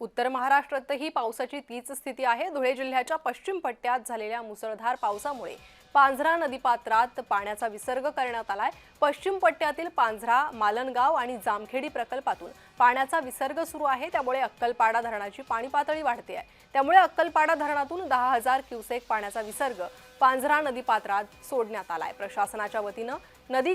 उत्तर महाराष्ट्रातही पावसाची तीच स्थिती आहे. धुळे जिल्ह्याच्या पश्चिम पट्ट्यात झालेल्या मुसळधार पावसामुळे पांझरा नदीपात्रात पाण्याचा विसर्ग करण्यात आलाय. पश्चिम पट्ट्यातील पांझरा मालनगाव आणि जामखेडी प्रकल्पातून पाण्याचा विसर्ग सुरू आहे. त्यामुळे अक्कलपाडा धरणाची पाणी पातळी वाढते आहे. त्यामुळे अक्कलपाडा धरणातून दहा हजार क्युसेक पाण्याचा विसर्ग पांझरा नदीपात्रात सोडण्यात आलाय. प्रशासनाच्या वतीनं नदी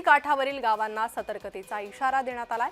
काठावरील गावांना सतर्कतेचा इशारा देण्यात आलाय.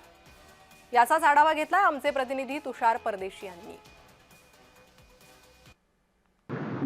याचाच आढावा घेतला आमचे प्रतिनिधी तुषार परदेशी यांनी.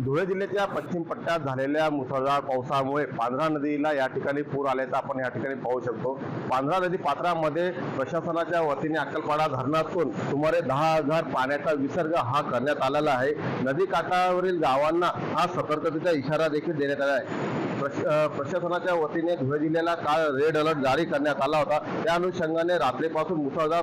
धुळे जिल्ह्याच्या पश्चिम पट्ट्यात झालेल्या मुसळधार पावसामुळे पांझरा नदीला या ठिकाणी पूर आल्याचा आपण या ठिकाणी पाहू शकतो. पांझरा नदी पात्रामध्ये प्रशासनाच्या वतीने अक्कलपाडा धरणातून सुमारे दहा हजार पाण्याचा विसर्ग हा करण्यात आलेला आहे. नदी काठावरील गावांना हा सतर्कतेचा इशारा देखील देण्यात आला आहे. प्रशासनाच्या वतीने धुळे जिल्ह्याला काल रेड अलर्ट जारी करण्यात आला होता. त्या अनुषंगाने रात्रीपासून मुसळधार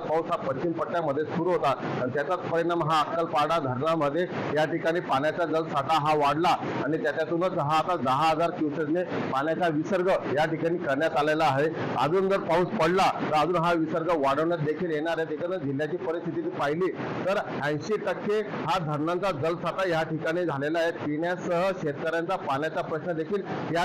पाऊस हा पश्चिम पट्ट्यामध्ये सुरू होता आणि त्याचाच परिणाम हा अक्कलपाडा धरणामध्ये या ठिकाणी पाण्याचा जलसाठा हा वाढला आणि त्याच्यातूनच हा आता दहा हजार क्युसेसने पाण्याचा विसर्ग या ठिकाणी करण्यात आलेला आहे. अजून जर पाऊस पडला तर अजून हा विसर्ग वाढवण्यात देखील येणार आहे. तिकडनं जिल्ह्याची परिस्थिती पाहिली तर ऐंशी टक्के हा धरणांचा जलसाठा या ठिकाणी झालेला आहे. पिण्यासह शेतकऱ्यांचा पाण्याचा प्रश्न देखील या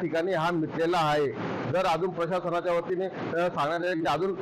ठिकाणी हा मिटलेला आहे. जर अजून प्रशासनाच्या वतीने सांगण्यात येईल की अजून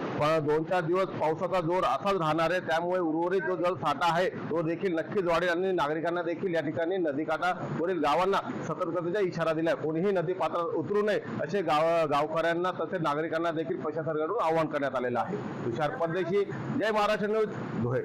दोन चार दिवस पावसाचा जोर असाच राहणार आहे. त्यामुळे उर्वरित जो जलसाठा आहे तो देखील नक्कीच वाढेल आणि नागरिकांना देखील या ठिकाणी नदीकाठावरील गावांना सतर्कतेचा इशारा दिला आहे कोणीही नदी पात्रात उतरू नये असे गाव गावकऱ्यांना तसेच नागरिकांना देखील प्रशासनाकडून आवाहन करण्यात आलेलं आहे. तुषार परदेशी जय महाराष्ट्र न्यूज धुळे.